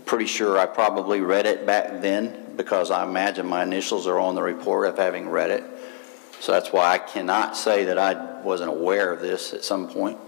pretty sure I probably read it back then because I imagine my initials are on the report of having read it. So that's why I cannot say that I wasn't aware of this at some point.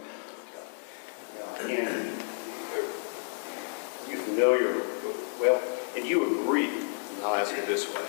And you familiar, well, and you agree, and I'll ask it this way,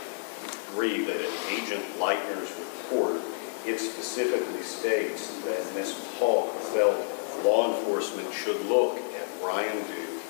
agree that in Agent Leitner's report, it specifically states that Ms. Paul felt law enforcement should look at Ryan Duke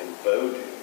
and Bo Dukes,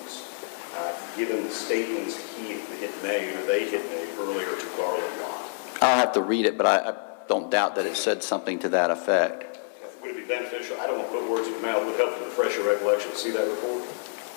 uh, given the statements he had made, or they had made earlier to Garland Lott. I'll have to read it, but I I don't doubt that it said something to that effect. Would it be beneficial, I don't want to put words in your mouth, would it help to refresh your recollection to see that report?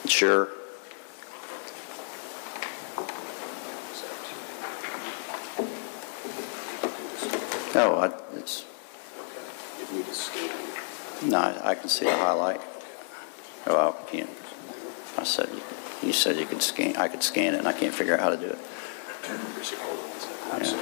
Sure. No, I- it's, If you just scan. no, I- I can see the highlight. Oh, I can't. I said, you said you could scan, I could scan it, and I can't figure out how to do it. Yeah.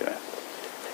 Okay.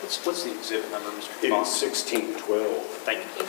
What's, what's the exhibit number, Mr. It is Fox? sixteen twelve. Thank you.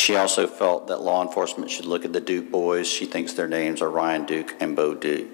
She also felt that law enforcement should look at the Duke boys. She thinks their names are Ryan Duke and Bo Duke.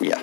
Yeah.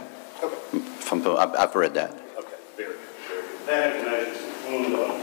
From, I've read that. Okay, very good, very good. That information is on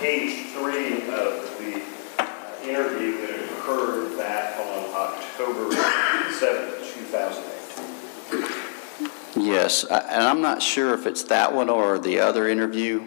page three of the uh, interview that occurred back on October seventh, two thousand eight. Yes, I- and I'm not sure if it's that one or the other interview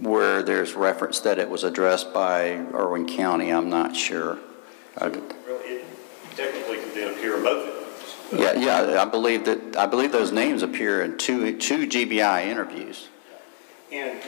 where there's reference that it was addressed by Irwin County. I'm not sure. I- Well, it technically could then appear in both of. Yeah, yeah, I believe that, I believe those names appear in two, two GBI interviews. And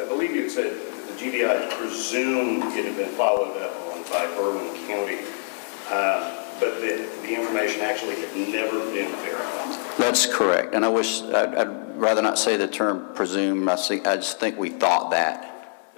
I believe you said the GBI presumed it had been followed up on by Irwin County, uh, but that the information actually had never been verified. That's correct, and I wish, I'd I'd rather not say the term presume, I see, I just think we thought that.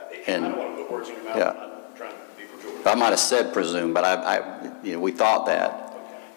I And- don't want to put words in your mouth, Yeah. I'm trying to be. I might have said presume, but I, I, you know, we thought that.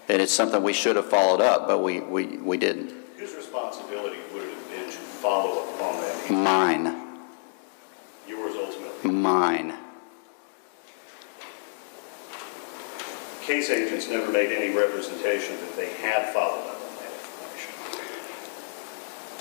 And it's something we should have followed up, but we, we, we didn't. Whose responsibility would it have been to follow up on that? Mine, Yours ultimately. mine. Case agents never made any representation that they had followed up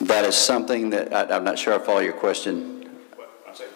that is something that, I, I'm not sure I follow your question. Well, I'm saying,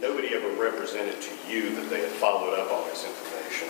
nobody ever represented to you that they had followed up on this information.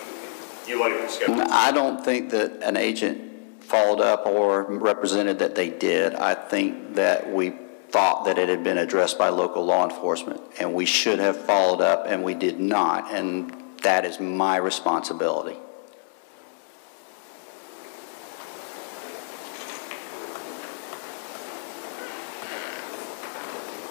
You later discovered. I don't think that an agent followed up or represented that they did. I think that we thought that it had been addressed by local law enforcement, and we should have followed up, and we did not, and that is my responsibility.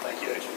Thank you, Agent.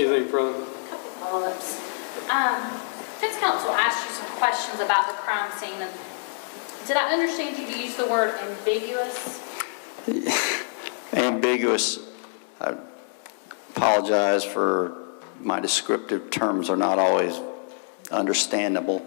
Anything further? A couple of follow-ups. Um, Defense counsel asked you some questions about the crime scene. and Did I understand you to use the word ambiguous? Ambiguous, I apologize for my descriptive terms are not always understandable.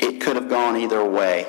It could have gone either way.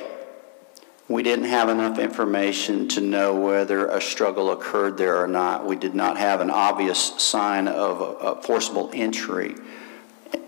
We didn't have enough information to know whether a struggle occurred there or not. We did not have an obvious sign of a- a forcible entry.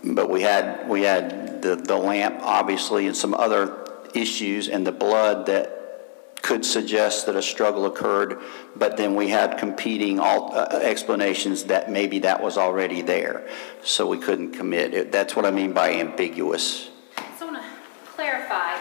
but we had, we had the, the lamp, obviously, and some other issues, and the blood that could suggest that a struggle occurred, but then we had competing al- uh, explanations that maybe that was already there, so we couldn't commit. It- That's what I mean by ambiguous. So I want to clarify,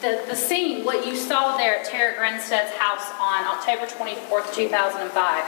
the, the scene, what you saw there at Tara Grinstead's house on October 24th, 2005,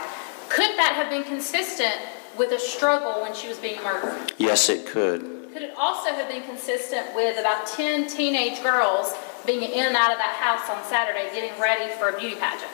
could that have been consistent with a struggle when she was being murdered? Yes, it could. Could it also have been consistent with about 10 teenage girls being in and out of that house on Saturday getting ready for a beauty pageant?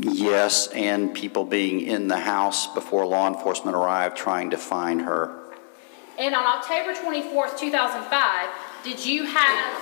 Yes, and people being in the house before law enforcement arrived trying to find her. And on October 24th, 2005, did you have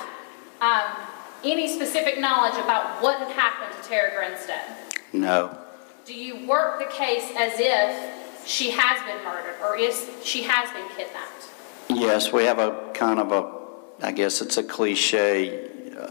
um, any specific knowledge about what had happened to Tara Grinstead? No. Do you work the case as if she has been murdered or if she has been kidnapped? Yes, we have a kind of a, I guess it's a cliche, uh,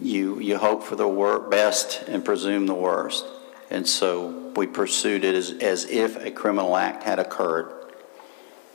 you, you hope for the wor, best and presume the worst. And so we pursued it as, as if a criminal act had occurred.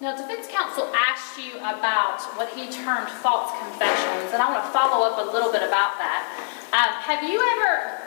Now, defense counsel asked you about what he termed false confessions, and I want to follow up a little bit about that. Um, have you ever,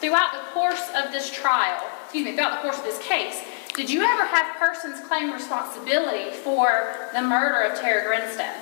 throughout the course of this trial, excuse me, throughout the course of this case, did you ever have persons claim responsibility for the murder of Tara Grinstead?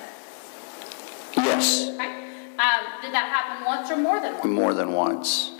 Yes? Um, did that happen once or more than once? more than once,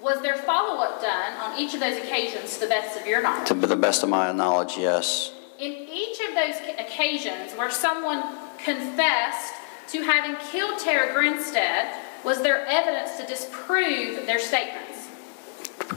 Was there follow-up done on each of those occasions to the best of your knowledge? to the best of my knowledge, yes. In each of those occasions where someone confessed to having killed Tara Grinstead, was there evidence to disprove their statements?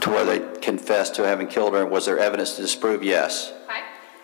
To where they confessed to having killed her, was there evidence to disprove? Yes. Okay?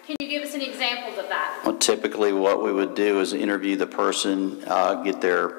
Can you give us any examples of that? Well, typically, what we would do is interview the person, uh, get their,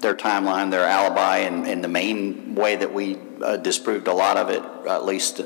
their timeline, their alibi, and, and the main way that we uh, disproved a lot of it, at least, uh,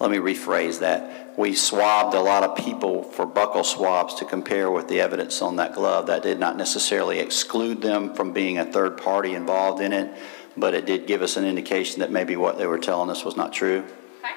let me rephrase that. We swabbed a lot of people for buccal swabs to compare with the evidence on that glove. That did not necessarily exclude them from being a third party involved in it, but it did give us an indication that maybe what they were telling us was not true. Okay?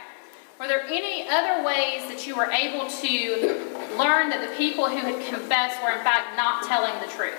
Were there any other ways that you were able to learn that the people who had confessed were in fact not telling the truth?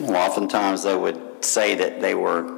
Well, oftentimes they would say that they were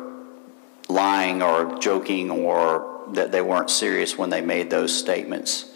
lying or joking or that they weren't serious when they made those statements.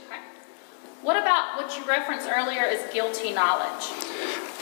What about what you referenced earlier as guilty knowledge?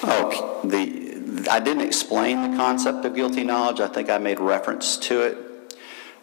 Oh, the, I didn't explain the concept of guilty knowledge. I think I made reference to it.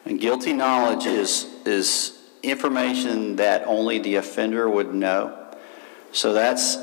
And guilty knowledge is, is information that only the offender would know. So that's,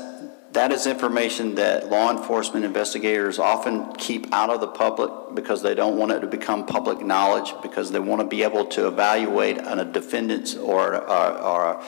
that is information that law enforcement investigators often keep out of the public because they don't want it to become public knowledge, because they want to be able to evaluate a defendant's or, or, or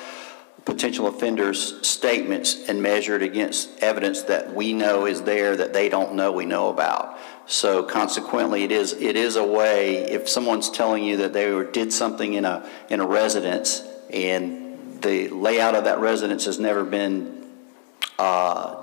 potential offender's statements and measured against evidence that we know is there that they don't know we know about. So consequently, it is, it is a way, if someone's telling you that they did something in a, in a residence and the layout of that residence has never been uh,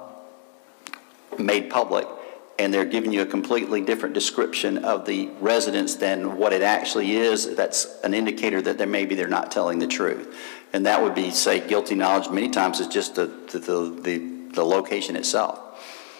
made public, and they're giving you a completely different description of the residence than what it actually is, that's an indicator that maybe they're not telling the truth. And that would be, say, guilty knowledge, many times it's just the, the, the, the location itself.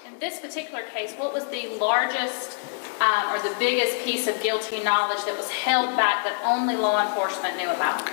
In this particular case, what was the largest um, or the biggest piece of guilty knowledge that was held back that only law enforcement knew about?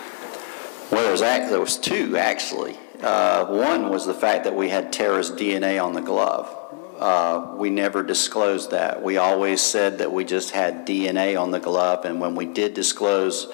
Well, there was, act- there was two, actually. Uh, One was the fact that we had Tara's DNA on the glove. Uh, We never disclosed that. We always said that we just had DNA on the glove, and when we did disclose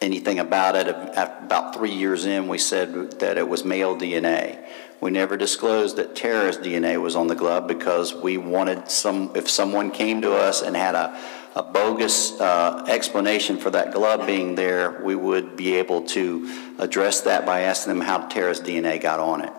anything about it, about three years in, we said that it was male DNA. We never disclosed that Tara's DNA was on the glove because we wanted some, if someone came to us and had a, a bogus uh, explanation for that glove being there, we would be able to address that by asking them how Tara's DNA got on it.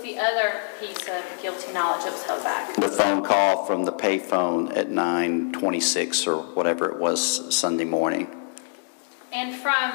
Okay. What was the other piece of guilty knowledge that was held back? The phone call from the payphone at 9:26 or whatever it was Sunday morning. And from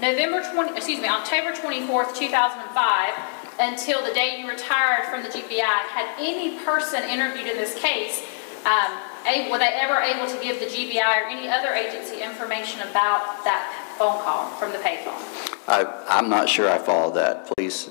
November 20, excuse me, October 24th, 2005, until the day you retired from the GBI, had any person interviewed in this case, um, a- were they ever able to give the GBI or any other agency information about that phone call from the payphone? I, I'm not sure I followed that, please.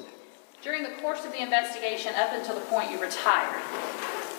During the course of the investigation up until the point you retired,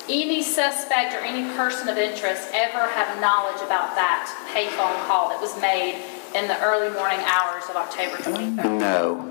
any suspect or any person of interest ever have knowledge about that payphone call that was made in the early morning hours of October 23rd? No.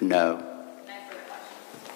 No. No further questions.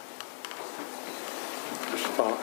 Mr. Fox.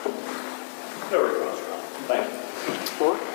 No response, Thank you. All right.